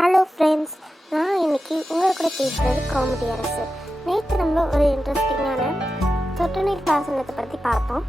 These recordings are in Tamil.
ஹலோ ஃப்ரெண்ட்ஸ் நான் இன்னைக்கு உங்கள் கூட பேசுகிறது காமெடி அரசு. நேற்று நம்ம ஒரு இன்ட்ரெஸ்டிங்கான தொட்டுநீர் பாசனத்தை பற்றி பார்த்தோம்.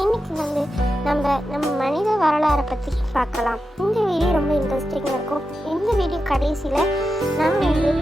இன்னைக்கு வந்து நம்ம நம்ம மனித வரலாறை பற்றி பார்க்கலாம். இந்த வீடியோ ரொம்ப இன்ட்ரெஸ்டிங்காக இருக்கும். இந்த வீடியோ கடைசியில் நான் வந்து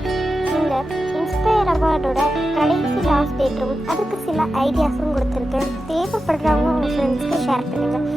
இந்த இன்ஸ்பயர் அவார்டோட கடைசி லாஸ்ட் டேட்டும் அதுக்கு சில ஐடியாஸும் கொடுத்துருக்கேன் தேவைப்படுறவங்க உங்கள் ஃப்ரெண்ட்ஸ்க்கு ஷேர் பண்ணுங்கள்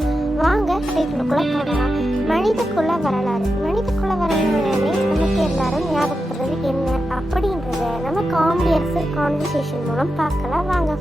வாங்க வீட்டுக்குள்ளே போகலாம். மனிதக்குள்ள வரலாறு. மனிதக்குள்ள வரலாறு நமக்கு எல்லாரும் ஞாபகப்படுறது என்ன அப்படின்றத நம்ம காமெடியர்ஸ் கான்வர்சேஷன் மூலம் பார்க்கலாம். வாங்க.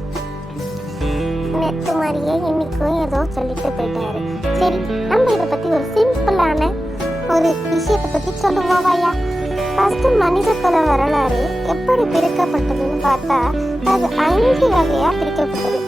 நேற்று மாதிரியே இன்னைக்கும் ஏதோ சொல்லிட்டு போயிட்டாரு. சரி நம்ம இதை பத்தி ஒரு சிம்பிளான ஒரு விஷயத்தை பத்தி சொல்லுவோம் ஐயா ஃபர்ஸ்ட் மனித குல வரலாறு எப்படி பிரிக்கப்பட்டதுன்னு பார்த்தா அது ஐந்து வகையாக பிரிக்கப்பட்டது.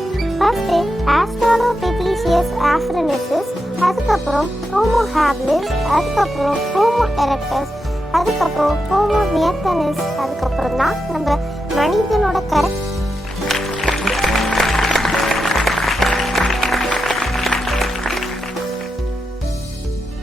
ஆஸ்ட்ராலோபிதீசியஸ் ஆஃப்ரனிசிஸ் அதுக்கப்புறம் ஹோமோ ஹாப்லிஸ் அதுக்கப்புறம் ஹோமோ எரக்டஸ் அதுக்கப்புறம் ஹோமோ நியத்தனிஸ் அதுக்கப்புறம் தான் நம்ம மனிதனோட கரெக்ட்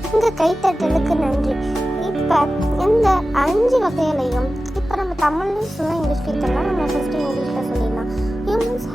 உங்க கைத்தட்டலுக்கு நன்றி. இப்போ இந்த அஞ்சு வகையிலையும் இப்போ நம்ம தமிழ்லையும் சொல்ல இங்கிலீஷ் கேட்கலாம் நம்ம ஃபஸ்ட்டு இங்கிலீஷில் சொல்லலாம்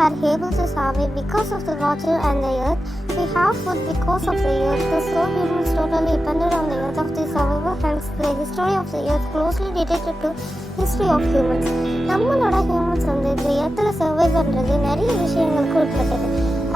are able to survive because of the water and the earth we have food because of the earth the so humans totally depended on the earth of the survival hence the history of the earth closely related to history of humans நம்மளோட ஹியூமன்ஸ் வந்து இந்த இடத்துல சர்வை பண்ணுறது நிறைய விஷயங்களுக்கு உட்பட்டது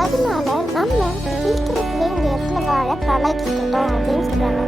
அதனால நம்ம சீக்கிரத்துல இந்த இடத்துல வாழ பழகிக்கிட்டோம் அப்படின்னு சொல்கிறாங்க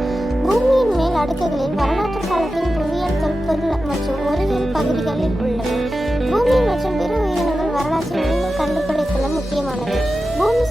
பூமியின் மேல் அடுக்குகளில் வரலாற்று காலத்தின் புவியியல் தொல்பொருள் மற்றும் ஒருவியல் பகுதிகள்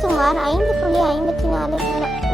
சுமார் ஐந்து புள்ளி ஐம்பத்தி நாலு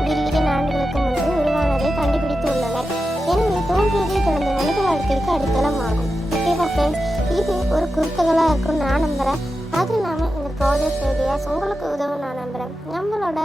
பில்லியன் ஆண்டுகளுக்கு முன்பு உருவானதை கண்டுபிடித்துள்ளனர். எனவே தோன்றியதை தொடர்ந்து மனித வாழ்க்கைக்கு அடித்தளமாகும். ஓகேவா ஃப்ரெண்ட்ஸ் இது ஒரு குறுக்குதலாக இருக்கும். நான் நம்புகிறேன் அது இல்லாமல் இந்த ப்ராஜெக்ட் ஐடியாஸ் உங்களுக்கு உதவும் நான் நம்புகிறேன் நம்மளோட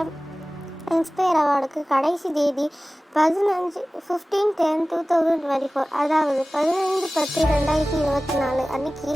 இன்ஸ்பயர் அவார்டுக்கு கடைசி தேதி பதினஞ்சு fifteen ten two thousand twenty four அதாவது பதினைந்து பத்து ரெண்டாயிரத்தி இருபத்தி நாலு அன்னைக்கு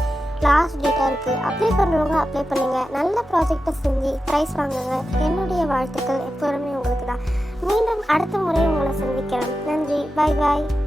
லாஸ்ட் டேட்டாக இருக்குது அப்ளை பண்ணுறவங்க அப்ளை பண்ணுங்கள் நல்ல ப்ராஜெக்டை செஞ்சு ப்ரைஸ் வாங்குங்க. என்னுடைய வாழ்த்துக்கள் எப்போதுமே உங்களுக்கு தான் மீண்டும் அடுத்த முறை உங்களை சந்திக்கிறேன். நன்றி. பாய் பாய்